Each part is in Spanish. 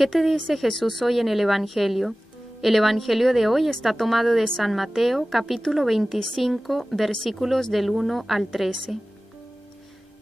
¿Qué te dice Jesús hoy en el Evangelio? El Evangelio de hoy está tomado de San Mateo capítulo 25 versículos del 1 al 13.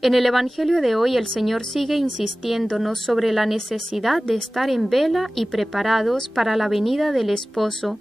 En el Evangelio de hoy el Señor sigue insistiéndonos sobre la necesidad de estar en vela y preparados para la venida del esposo,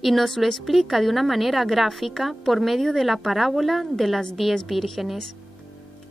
y nos lo explica de una manera gráfica por medio de la parábola de las diez vírgenes,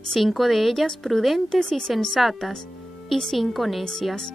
cinco de ellas prudentes y sensatas, y cinco necias.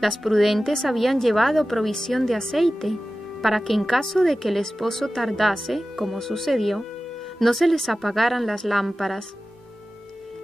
Las prudentes habían llevado provisión de aceite, para que en caso de que el esposo tardase, como sucedió, no se les apagaran las lámparas,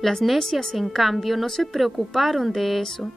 las necias, en cambio, no se preocuparon de eso,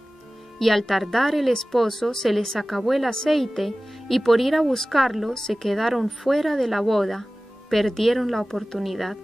y al tardar el esposo se les acabó el aceite, y por ir a buscarlo se quedaron fuera de la boda, perdieron la oportunidad.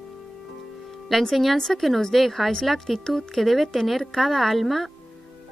La enseñanza que nos deja es la actitud que debe tener cada alma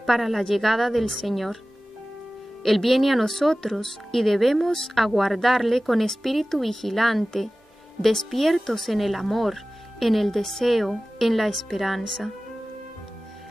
para la llegada del Señor. Él viene a nosotros y debemos aguardarle con espíritu vigilante, despiertos en el amor, en el deseo, en la esperanza.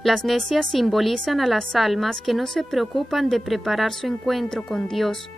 Las necias simbolizan a las almas que no se preocupan de preparar su encuentro con Dios,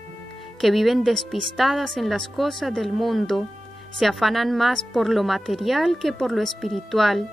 que viven despistadas en las cosas del mundo, se afanan más por lo material que por lo espiritual,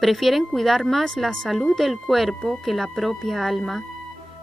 prefieren cuidar más la salud del cuerpo que la propia alma,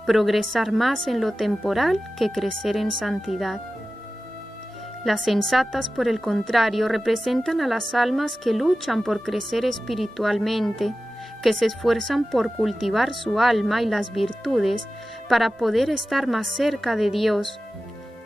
progresar más en lo temporal que crecer en santidad. Las sensatas, por el contrario, representan a las almas que luchan por crecer espiritualmente, que se esfuerzan por cultivar su alma y las virtudes para poder estar más cerca de Dios,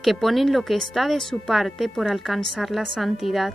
que ponen lo que está de su parte por alcanzar la santidad.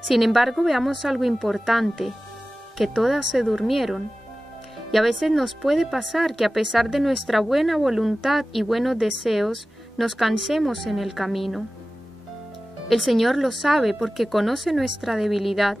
Sin embargo, veamos algo importante, que todas se durmieron. Y a veces nos puede pasar que a pesar de nuestra buena voluntad y buenos deseos, nos cansemos en el camino. El Señor lo sabe porque conoce nuestra debilidad,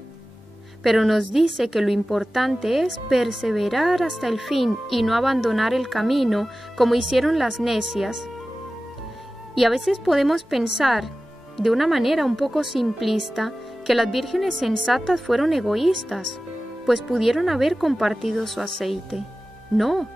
pero nos dice que lo importante es perseverar hasta el fin y no abandonar el camino como hicieron las necias. Y a veces podemos pensar, de una manera un poco simplista, que las vírgenes sensatas fueron egoístas, pues pudieron haber compartido su aceite. No,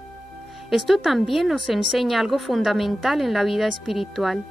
esto también nos enseña algo fundamental en la vida espiritual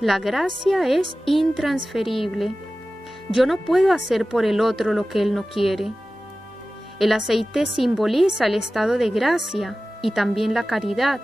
la gracia es intransferible. Yo no puedo hacer por el otro lo que él no quiere. El aceite simboliza el estado de gracia y también la caridad.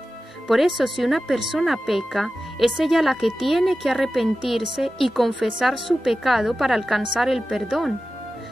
Por eso si una persona peca, es ella la que tiene que arrepentirse y confesar su pecado para alcanzar el perdón.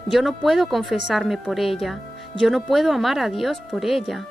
Yo no puedo confesarme por ella, yo no puedo amar a Dios por ella.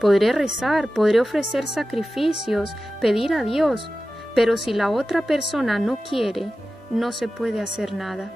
Podré rezar, podré ofrecer sacrificios, pedir a Dios, pero si la otra persona no quiere, no se puede hacer nada.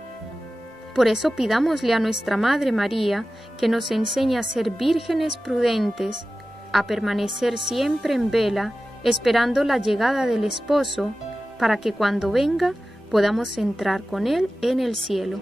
Por eso pidámosle a nuestra Madre María que nos enseñe a ser vírgenes prudentes, a permanecer siempre en vela, esperando la llegada del esposo, para que cuando venga podamos entrar con él en el cielo.